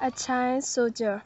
a child soldier,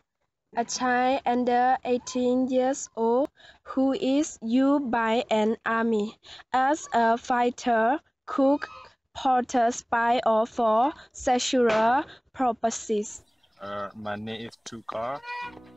a child under 18 years old who is used by an army as a fighter, cook, porter, spy, or for sexual purposes. Uh, my name is Tukar,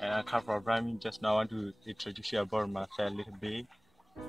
and I come from Brahmin. Just now, I want to introduce you about myself a little bit.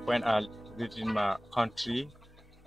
When I lived in my country,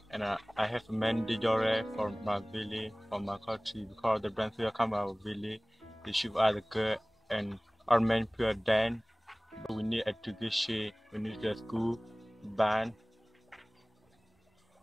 and uh, I have mandatory for my village, for my country, because the brands will come our village, they should the girl and our men pure then. But we need education, we need the school, band.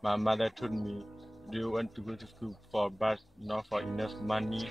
My mother told me, do you want to go to school for but not for enough money?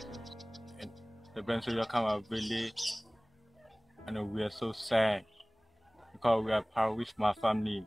And the parents will come our village and we are so sad because we are part with my family.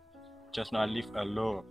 Just not live alone.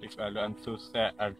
Live alone. I'm so sad. I,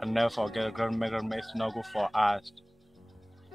I never forget grandma grandma is not good for us.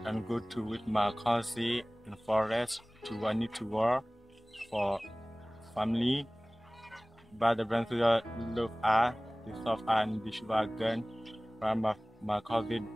I'm go to with my cousin in forest to need to work for family. But the Venezuela love us, they soft and they should again. My, my cousin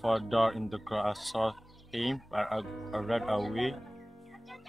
for door in the grass. I saw him, but I, I ran away.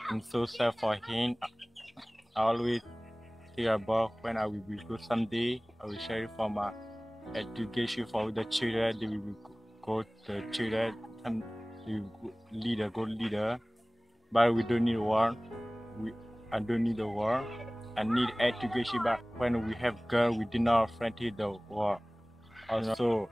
I'm so sad for him. I always hear about when I will go someday. I will share it for my education for the children. They will go the children and will leader, good leader. But we don't need war. We I don't need the war. I need education, but when we have girl, we did not friend the war. Also,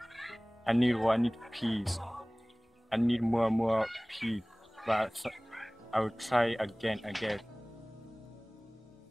I need war. I need peace. I need more and more peace. But I will try again again.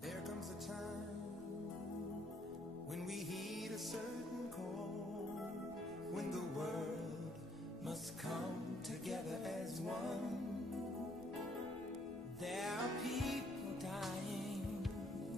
There comes a time when we heed a certain call, when the world come together as one. There are people dying.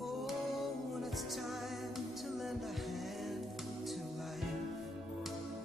Oh, when it's time to lend a hand to life,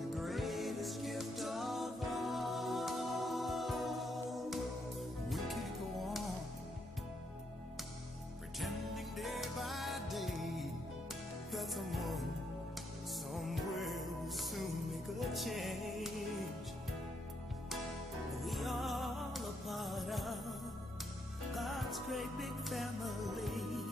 the greatest gift of all. We can't go on pretending day by day that someone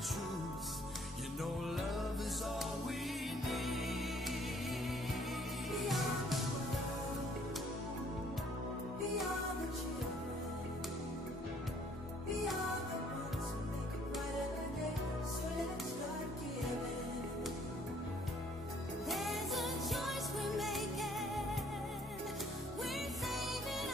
truth, you know, love is all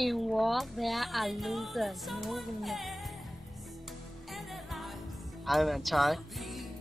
In war, there are losers, no winners. And their lives. I'm a child.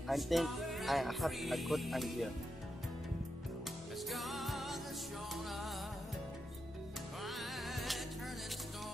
I think I have a good idea.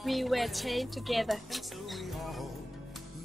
We were chained together. So we all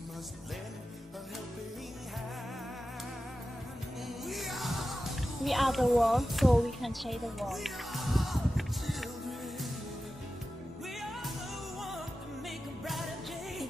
must lend a helping hand. We are We are the world, so we can change the world.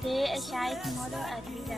Today, a child, tomorrow, a leader.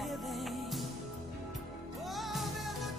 A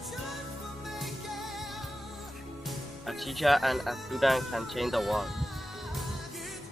choice we're making. A teacher and a student can change the world.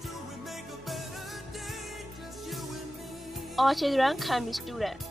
Do we make a better day, just you and me? All children can be students.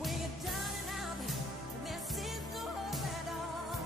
We get down and out, and there seems no hope at all.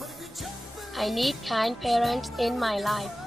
But if you jump in I need kind parents in my life.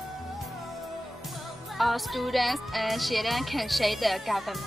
All students and children can share the government.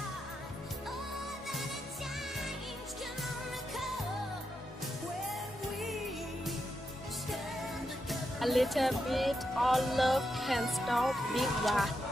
A little bit of love can stop big war.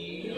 Of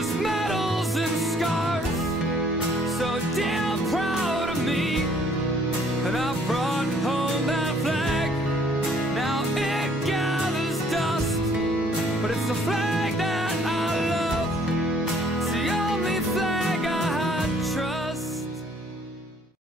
is mine.